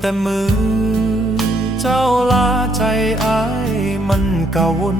แต่มือ เจ้าลาใจอายมันเก่าวน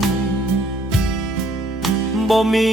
บ่มี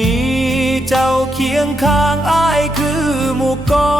เจ้าเคียงข้างอายคือหมู่กอ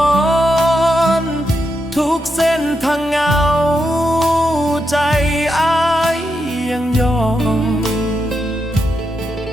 นทุกเส้นทางเหงา ใจอายยังยอม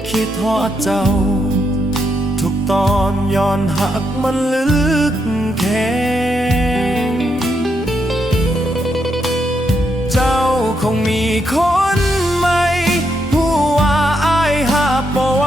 คิดทอดเจ้า ทุกตอนย้อนหักมันลึกแข็ คนใหม่ผู้ว่าอายหาบ่ไหว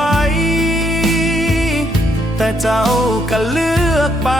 แต่เจ้าก็เลือกไป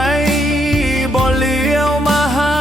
บ่เลี้ยวมาหา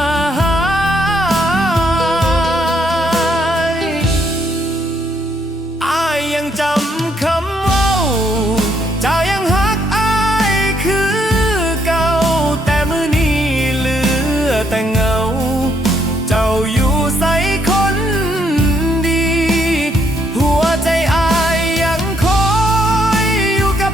อายยังจำเขา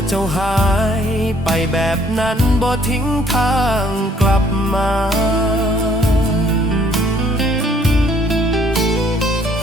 เมื่อจ้าหายไปแบบนั้นบ่ทิ้งทางกลับมา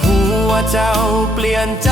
หัวเจ้าเปลี่ยนใจ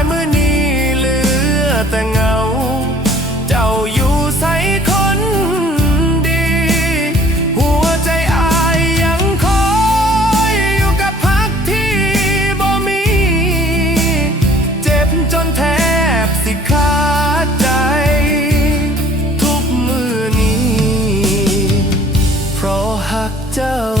ราะหักเจ้า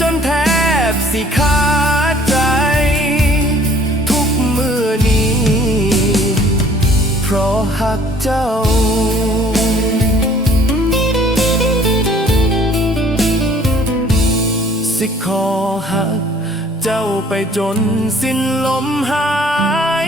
จนแทบสิขาดใจ ทุกมือนี้ เพราะหักเจ้าสิขอหักเจ้าไปจนสิ้นลมหา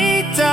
ยใจ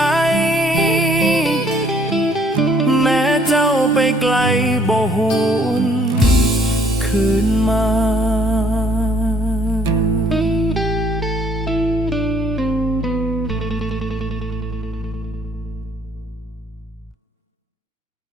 แม้เจ้าไปไกลบ่หูนคืนมา